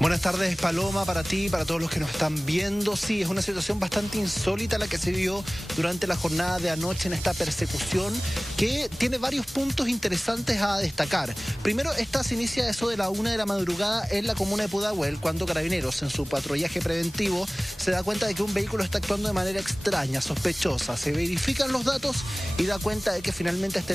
Buenas tardes, Paloma, para ti, para todos los que nos están viendo. Sí, es una situación bastante insólita la que se vio durante la jornada de anoche en esta persecución que tiene varios puntos interesantes a destacar. Primero, esta se inicia eso de la una de la madrugada en la comuna de Pudahuel, cuando Carabineros, en su patrullaje preventivo, se da cuenta de que un vehículo está actuando de manera extraña, sospechosa. Se verifican los datos y da cuenta de que finalmente este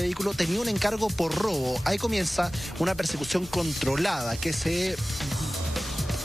vehículo tenía un encargo por robo. Ahí comienza una persecución controlada que se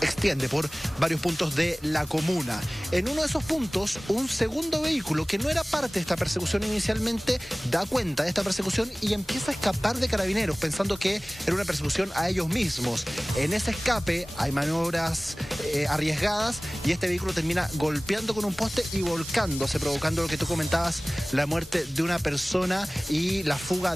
extiende por varios puntos de la comuna. En uno de esos puntos, un segundo vehículo que no era parte de esta persecución inicialmente da cuenta de esta persecución y empieza a escapar de carabineros pensando que era una persecución a ellos mismos. En ese escape hay maniobras eh, arriesgadas y este vehículo termina golpeando con un poste y volcándose, provocando lo que tú comentabas, la muerte de una persona y la fuga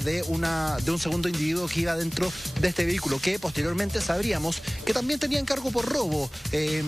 de, una, de un segundo individuo que iba dentro de este vehículo, que posteriormente sabríamos que también tenía encargo por robo em,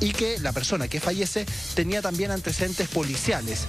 y que la persona que fallece tenía también antecedentes policiales.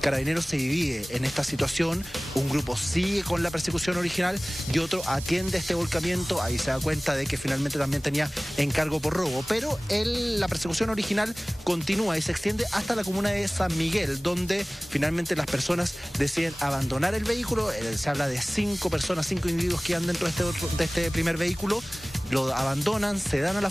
Carabineros se divide en esta situación, un grupo sigue con la persecución original y otro atiende este volcamiento, ahí se da cuenta de que finalmente también tenía encargo por robo, pero la persecución original continúa y se extiende hasta la comuna de San Miguel, donde finalmente las personas deciden abandonar el vehículo, eh, se habla de cinco personas, cinco individuos que andan dentro de este, de este primer vehículo, lo abandonan, se dan a la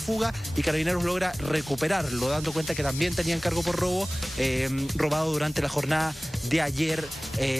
fuga y Carabineros logra recuperarlo, dando cuenta que también tenían cargo por robo, em, robado durante la jornada de ayer,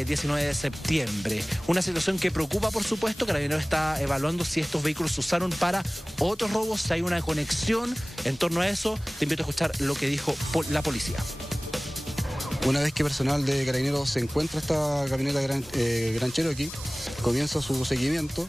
19 eh, de septiembre. Una situación que preocupa, por supuesto, Carabineros está evaluando si estos vehículos se usaron para otros robos, si hay una conexión en torno a eso. Te invito a escuchar lo que dijo la policía. Una vez que personal de Carabineros se encuentra esta camioneta Gran, eh, Cherokee, comienza su seguimiento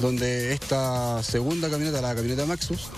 donde esta segunda camioneta, la camioneta Maxus,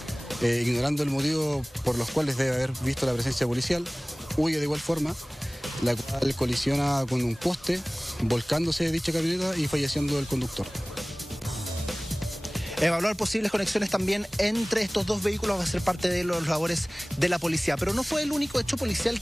eh, ignorando el motivo por los cuales debe haber visto la presencia policial, huye de igual forma, la cual colisiona con un poste, volcándose dicha camioneta y falleciendo el conductor. Evaluar posibles conexiones también entre estos dos vehículos va a ser parte de los labores de la policía, pero no fue el único hecho policial